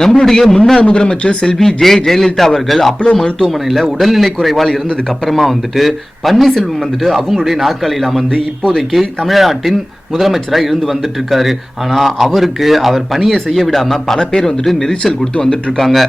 நம்மளுடைய முன்னாள் முதலமைச்சர் செல்வி ஜெ ஜெயலலிதா அவர்கள் அப்பலோ மருத்துவமனையில உடல்நிலை குறைவால் இருந்ததுக்கு அப்புறமா வந்துட்டு பன்னீர்செல்வம் வந்துட்டு அவங்களுடைய நாற்காலியில் அமர்ந்து இப்போதைக்கு தமிழ்நாட்டின் முதலமைச்சராக இருந்து வந்துட்டு இருக்காரு. ஆனா அவருக்கு அவர் பணியை செய்ய விடாம பல பேர் வந்துட்டு நெரிசல் கொடுத்து வந்துட்டு இருக்காங்க.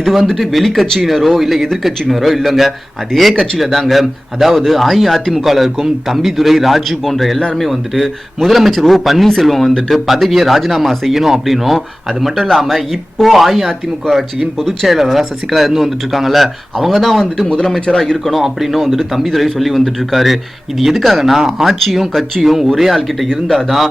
இது வந்துட்டு வெளிக்கட்சியினரோ இல்லை எதிர்க்கட்சியினரோ இல்லைங்க. அதே கட்சியில தாங்க. அதாவது அஇஅதிமுகவில் இருக்கும் தம்பிதுரை ராஜு போன்ற எல்லாருமே வந்துட்டு முதலமைச்சர் ஓ பன்னீர்செல்வம் வந்துட்டு பதவியை ராஜினாமா செய்யணும் அப்படின்னும். அது மட்டும் இல்லாமல் இப்போ அஇஅதிமுக கட்சியின் பொதுச் செயலாளராக சசிகலா இருந்து வந்துட்டு இருக்காங்கல்ல. அவங்க தான் வந்துட்டு முதலமைச்சராக இருக்கணும் அப்படின்னும் வந்துட்டு தம்பிதுரை சொல்லி வந்துட்டு இருக்காரு. இது எதுக்காகனா ஆட்சியும் கட்சியும் ஒரே ஆள்கிட்ட இருந்தாதான்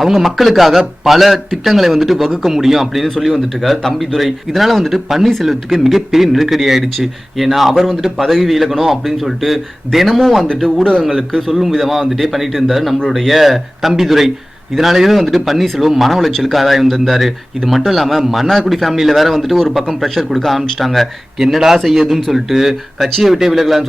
அவங்க மக்களுக்காக பல திட்டங்களை வந்துட்டு வகுக்க முடியும் அப்படின்னு சொல்லி வந்துட்டு இருக்காரு தம்பிதுரை இதனால வந்துட்டு பன்னீர்செல்வத்துக்கு மிகப்பெரிய நெருக்கடி ஆயிடுச்சு. ஏன்னா அவர் வந்துட்டு பதவி விலகணும் அப்படின்னு சொல்லிட்டு தினமும் வந்துட்டு ஊடகங்களுக்கு சொல்லும் விதமா வந்துட்டே பண்ணிட்டு இருந்தாரு நம்மளுடைய தம்பிதுரை. இதனாலேயே வந்துட்டு பன்னீர்செல்வம் மன உளைச்சலுக்கு ஆதாயம் வந்திருந்தாரு. இது மட்டும் இல்லாமல் மன்னார்குடி ஃபேமிலியில வேற வந்துட்டு ஒரு பக்கம் ப்ரெஷர் கொடுக்க ஆரம்பிச்சிட்டாங்க. என்னடா செய்யதுன்னு சொல்லிட்டு கட்சியை விட்டே விலகலாம்னு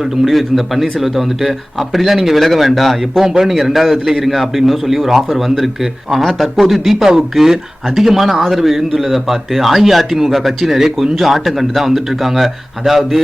சொல்லிட்டு முடிவு எடுத்திருந்த பன்னீர்செல்வத்தை வந்துட்டு அப்படிலாம் நீங்க விலக வேண்டாம். எப்பவும் போல நீங்க ரெண்டாவது இடத்துல இருங்க அப்படின்னு சொல்லி ஒரு ஆஃபர் வந்திருக்கு. ஆனா தற்போது தீபாவுக்கு அதிகமான ஆதரவு எழுந்துள்ளதை பார்த்து அஇஅதிமுக கட்சியினரே கொஞ்சம் ஆட்டம் கண்டு தான் வந்துட்டு இருக்காங்க. அதாவது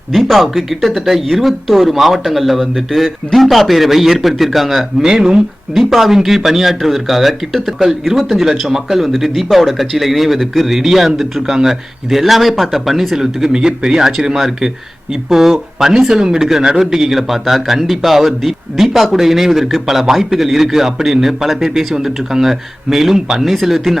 தீபாவுக்கு கிட்டத்தட்ட இருபத்தோரு மாவட்டங்கள்ல வந்துட்டு தீபா பேரவை ஏற்படுத்தியிருக்காங்க. மேலும் தீபாவின் கீழ் பணியாற்றுவதற்காக கிட்டத்தட்ட இருபத்தஞ்சு லட்சம் மக்கள் வந்துட்டு தீபாவோட கட்சியில இணைவதற்கு ரெடியா இருந்துட்டு இருக்காங்க இது எல்லாமே பார்த்த பன்னீர்செல்வத்துக்கு மிகப்பெரிய ஆச்சரியமா இருக்கு. இப்போ பன்னீர்செல்வம் எடுக்கிற நடவடிக்கைகளை பார்த்தா கண்டிப்பா அவர் தீப் தீபா கூட இணைவதற்கு பல வாய்ப்புகள் இருக்கு அப்படின்னு பல பேர் பேசி வந்துட்டு இருக்காங்க மேலும் பன்னீர்செல்வத்தின்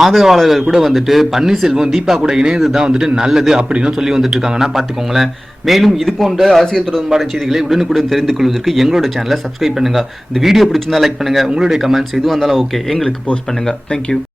ஆதரவாளர்கள் கூட வந்துட்டு பன்னீர்செல்வம் தீபா கூட இணைந்தது தான் வந்துட்டு நல்லது அப்படின்னு சொல்லி வந்துட்டு இருக்காங்கன்னா பாத்துக்கோங்களேன் மேலும் இது போன்ற அரசியல் தொடர்பான செய்திகளை உடனுக்குடன் தெரிந்து கொள்வதற்கு எங்களோட சேனலை சப்ஸ்கிரைப் பண்ணுங்க. இந்த வீடியோ பிடிச்சிருந்தா லைக் பண்ணுங்க. உங்களுடைய கமெண்ட்ஸ் எதுவாக இருந்தாலும் ஓகே எங்களுக்கு போஸ்ட் பண்ணுங்க. தேங்க்யூ